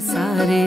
सारे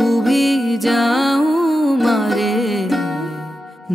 उभी जाऊँ मारे,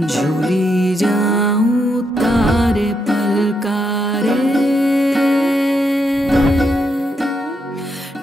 झूली जाऊँ तारे पलकारे।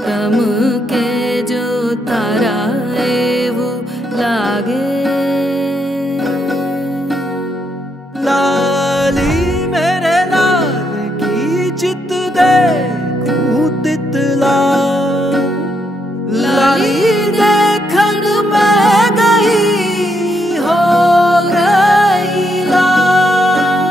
टम के जो तारा है वो लागे।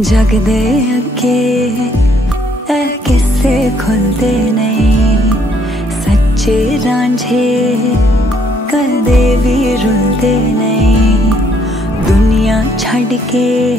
जगदे अके ऐ किस्से खुलते नहीं। सच्चे रांझे कर देवी रुलते नहीं। दुनिया छड़ के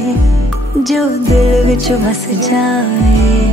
जो दिल विच बस जाए,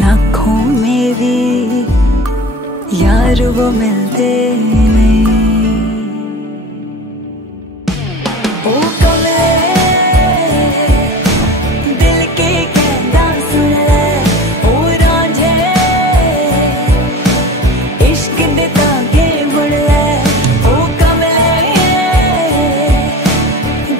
लाखों में भी यार वो मिलते नहीं।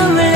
surrender.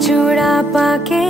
चूड़ा पाके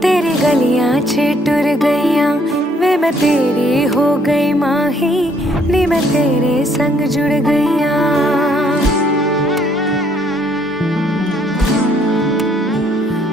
तेरी गलियाँ छ टुर गईया। वे मैं तेरी हो गई माही, नी मैं तेरे संग जुड़ गईया।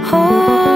हो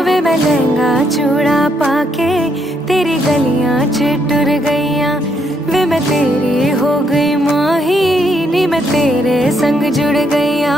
वे मैं लहंगा चूड़ा पाके तेरी गलियाँ च टुर गईया। वे मैं तेरी हो गई माही, नी मैं तेरे संग जुड़ गईया।